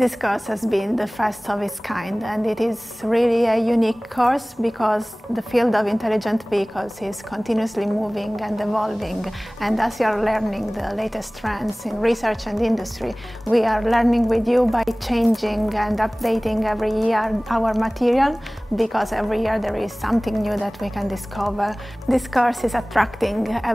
This course has been the first of its kind and it is really a unique course because the field of intelligent vehicles is continuously moving and evolving and as you are learning the latest trends in research and industry, we are learning with you by changing and updating every year our material because every year there is something new that we can discover. This course is attracting a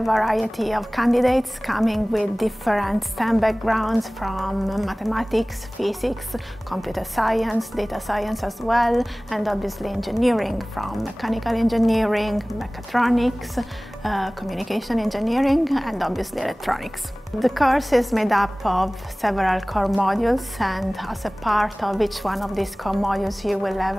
variety of candidates coming with different STEM backgrounds from mathematics, physics, physics, computer science, data science as well, and obviously engineering from mechanical engineering, mechatronics, uh, communication engineering, and obviously electronics. The course is made up of several core modules and as a part of each one of these core modules you will have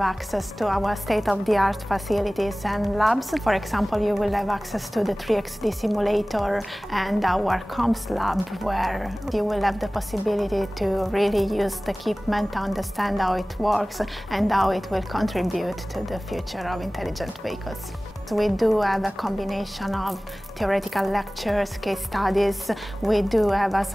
access to our state-of-the-art facilities and labs. For example, you will have access to the 3XD simulator and our comms lab where you will have the possibility to really use the equipment to understand how it works and how it will contribute to the future of intelligent vehicles. We do have a combination of theoretical lectures, case studies. We do have as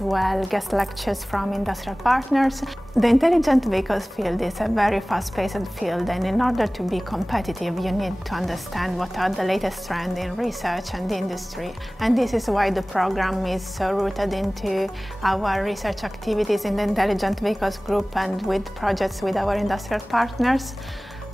well guest lectures from industrial partners. The intelligent vehicles field is a very fast-paced field and in order to be competitive you need to understand what are the latest trends in research and industry and this is why the program is so rooted into our research activities in the intelligent vehicles group and with projects with our industrial partners.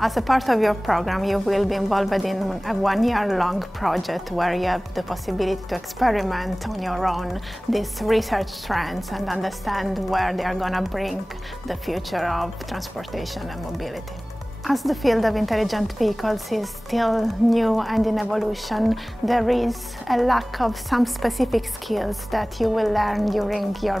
As a part of your program, you will be involved in a one-year-long project where you have the possibility to experiment on your own these research trends and understand where they are going to bring the future of transportation and mobility. As the field of intelligent vehicles is still new and in evolution, there is a lack of some specific skills that you will learn during your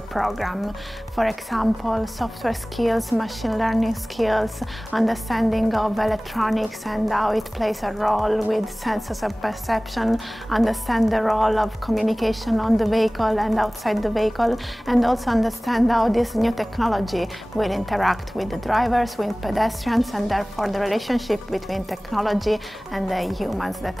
program. For example, software skills, machine learning skills, understanding of electronics and how it plays a role with sensors of perception, understand the role of communication on the vehicle and outside the vehicle, and also understand how this new technology will interact with the drivers, with pedestrians, and therefore for the relationship between technology and the humans that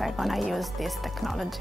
are going to use this technology.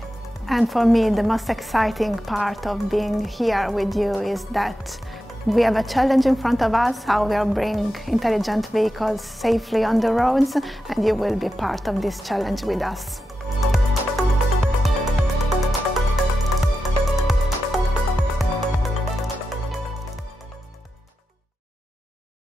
And for me, the most exciting part of being here with you is that we have a challenge in front of us, how we are bringing intelligent vehicles safely on the roads, and you will be part of this challenge with us.